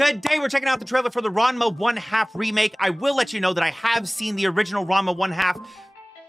Today we're checking out the trailer for the Ranma One Half remake. I will let you know that I have seen the original Ranma One Half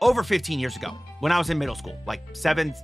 over 15 years ago when I was in middle school, like seventh,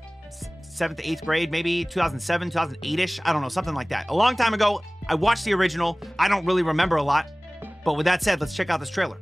seventh, to eighth grade, maybe 2007, 2008-ish. I don't know, something like that. A long time ago, I watched the original. I don't really remember a lot. But with that said, let's check out this trailer.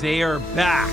They are back.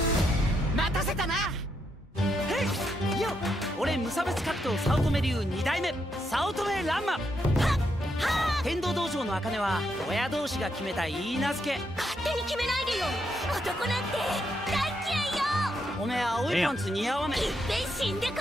差別格闘早乙女流2代目早乙女乱馬天道道場の茜は親同士が決めたいい名付け勝手に決めないでよ男なんて大嫌いよおめえ青いパンツ似合わねえいっぺん死んでこい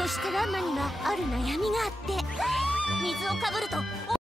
そしてランマにはある悩みがあって水をかぶると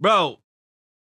Bro,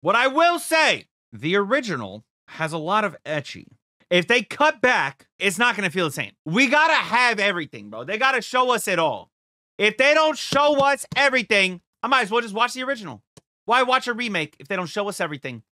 what I will say, the original has a lot of ecchi. If they cut back, it's not going to feel the same. We got to have everything, bro. They got to show us it all. If they don't show us everything, I might as well just watch the original. Why watch a remake if they don't show us everything?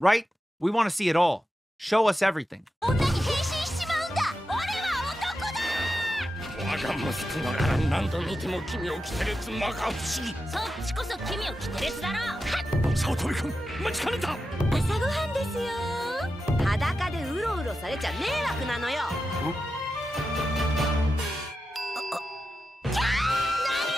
Right? We want to see it all. Show us everything.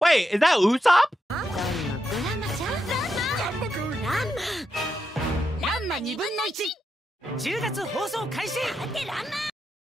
Wait, is that Usopp?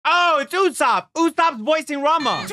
Oh, it's Usopp! Usopp's voicing Ranma!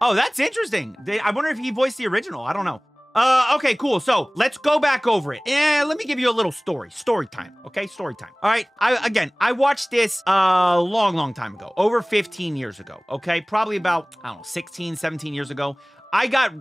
Oh, that's interesting. I wonder if he voiced the original. I don't know. Uh, okay, cool. So let's go back over it. And let me give you a little story. Story time. Okay, story time. All right. I again, I watched this a long, long time ago, over 15 years ago. Okay, probably about I don't know, 16, 17 years ago. I got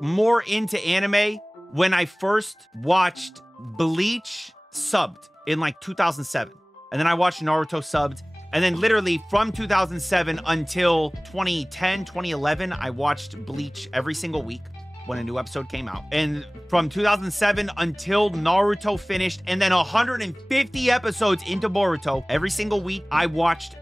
more into anime when I first watched Bleach subbed in like 2007, and then I watched Naruto subbed. And then literally from 2007 until 2010, 2011, I watched Bleach every single week when a new episode came out. And from 2007 until Naruto finished, and then 150 episodes into Boruto, every single week I watched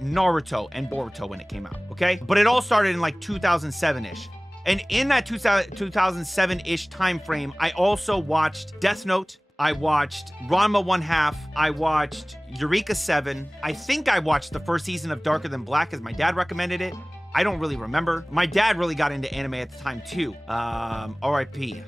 Naruto and Boruto when it came out. Okay. But it all started in like 2007 ish. And in that 2007 ish time frame, I also watched Death Note. I watched Ranma One Half. I watched Eureka 7. I think I watched the first season of Darker Than Black as my dad recommended it. I don't really remember. My dad really got into anime at the time too. Um, RIP.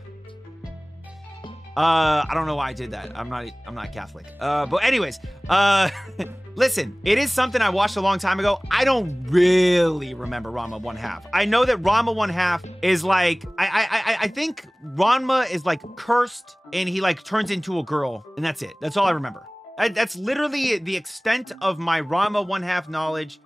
Uh, I don't know why I did that. I'm not I'm not Catholic. Uh, but anyways, uh listen, it is something I watched a long time ago. I don't really remember Ranma One Half. I know that Ranma One Half is like I I I, think Ranma is like cursed and he like turns into a girl, and that's it. That's all I remember. I, that's literally the extent of my Ranma One Half knowledge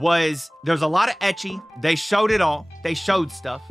was there's a lot of ecchi. They showed it all. They showed stuff,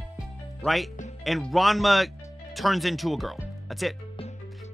right? And Ranma turns into a girl. That's it.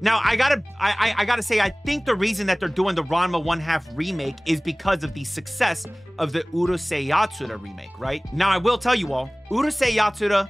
Now I gotta I, I I gotta say I think the reason that they're doing the Ranma One Half remake is because of the success of the Urusei Yatsura remake, right? Now I will tell you all, Urusei Yatsura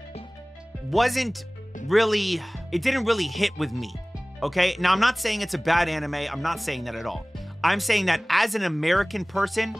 wasn't really it didn't really hit with me. Okay? Now I'm not saying it's a bad anime. I'm not saying that at all. I'm saying that as an American person,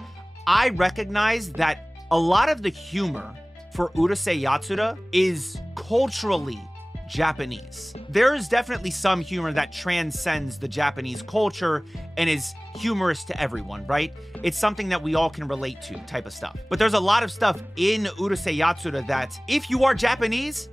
I recognize that a lot of the humor for Urusei Yatsura is culturally Japanese. There is definitely some humor that transcends the Japanese culture and is humorous to everyone, right? It's something that we all can relate to, type of stuff. But there's a lot of stuff in Urusei Yatsura that, if you are Japanese,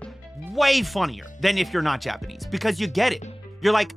way funnier than if you're not Japanese because you get it. You're like,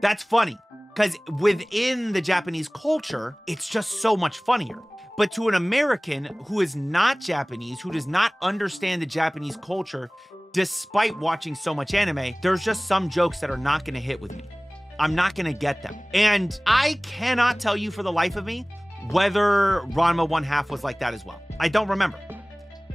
that's funny. Because within the Japanese culture, it's just so much funnier. But to an American who is not Japanese, who does not understand the Japanese culture, despite watching so much anime, there's just some jokes that are not going to hit with me. I'm not going to get them. And I cannot tell you for the life of me whether Ranma One Half was like that as well. I don't remember.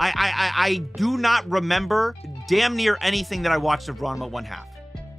I, I, I, I do not remember damn near anything that I watched of Ranma One Half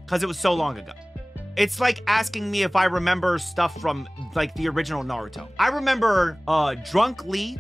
because it was so long ago. It's like asking me if I remember stuff from like the original Naruto. I remember uh Drunk Lee.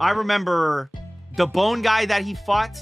I remember the bone guy that he fought.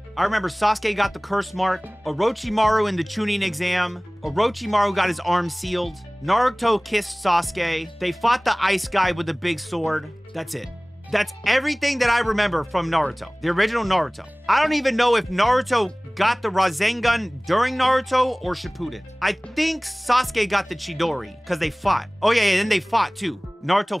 I remember Sasuke got the curse mark, Orochimaru in the Chunin exam, Orochimaru got his arm sealed, Naruto kissed Sasuke, they fought the ice guy with the big sword. That's it. That's everything that I remember from Naruto, the original Naruto. I don't even know if Naruto got the Rasengan during Naruto or Shippuden. I think Sasuke got the Chidori because they fought. Oh yeah, yeah, then they fought too. Naruto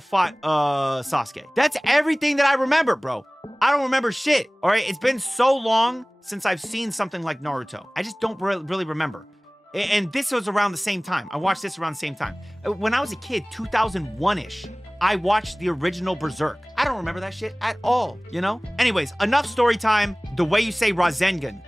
fought uh Sasuke. That's everything that I remember, bro. I don't remember shit. All right, it's been so long since I've seen something like Naruto. I just don't re really remember. And this was around the same time. I watched this around the same time. Uh, When I was a kid, 2001-ish, I watched the original Berserk. I don't remember that shit at all, you know? Anyways, enough story time. The way you say Rasengan.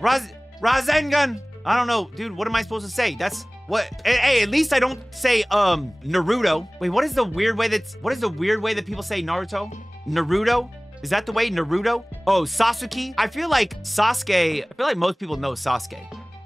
Raz Rasengan. I don't know, dude. What am I supposed to say? That's what. Hey, hey, at least I don't say um Naruto. Wait, what is the weird way that's what is the weird way that people say Naruto? Naruto? Is that the way Naruto? Oh, Sasuke. I feel like Sasuke. I feel like most people know Sasuke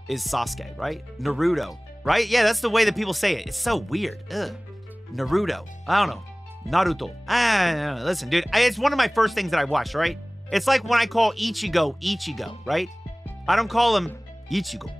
is Sasuke, right? Naruto, right? Yeah, that's the way that people say it. It's so weird. Ugh. Naruto. I don't know. Naruto. Ah, listen, dude. It's one of my first things that I watched, right? It's like when I call Ichigo Ichigo, right? I don't call him Ichigo.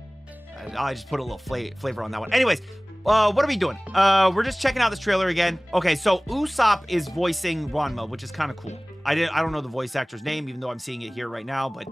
I, I just put a little fla- flavor on that one. Anyways, uh, what are we doing? Uh, we're just checking out this trailer again. Okay, so Usopp is voicing Ranma, which is kind of cool. I didn't, I don't know the voice actor's name, even though I'm seeing it here right now, but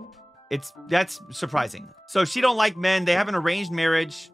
it's that's surprising. So she don't like men. They have an arranged marriage.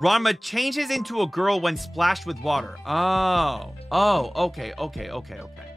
Ranma changes into a girl when splashed with water. Oh, oh, okay, okay, okay, okay.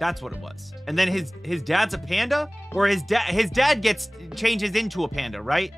That's what it was. And then his his dad's a panda, or his dad his dad gets changes into a panda, right?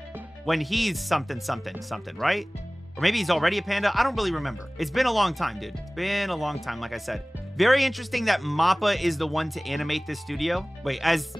When he's something something something, right? Or maybe he's already a panda. I don't really remember. It's been a long time, dude. It's been a long time, like I said. Very interesting that Mappa is the one to animate this studio. Wait, as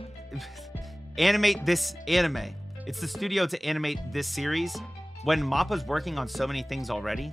animate this anime. It's the studio to animate this series when Mappa's working on so many things already.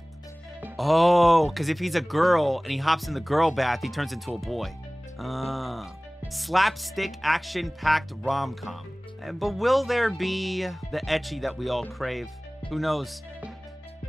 Oh, because if he's a girl and he hops in the girl bath, he turns into a boy. Ah. Slapstick action packed rom com. But will there be the ecchi that we all crave? Who knows?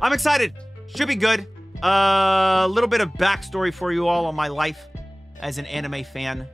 I'm excited. Should be good. A uh, little bit of backstory for you all on my life as an anime fan.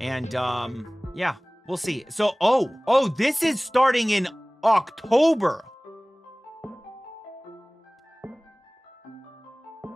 And um, yeah, we'll see. So, oh, oh, this is starting in October.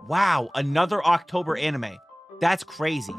Wow, another October anime. That's crazy.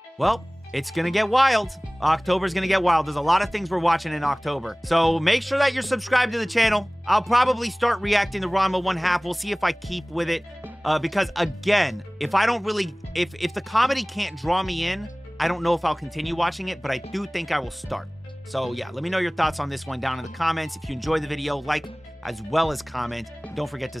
Well, it's gonna get wild. October's gonna get wild. There's a lot of things we're watching in October. So make sure that you're subscribed to the channel. I'll probably start reacting to Ranma one half. We'll see if I keep with it. Uh, because again, if I don't really, if if the comedy can't draw me in, I don't know if I'll continue watching it, but I do think I will start. So yeah, let me know your thoughts on this one down in the comments. If you enjoyed the video, like as well as comment. Don't forget to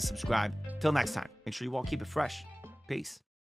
subscribe. Till next time, make sure you all keep it fresh. Peace.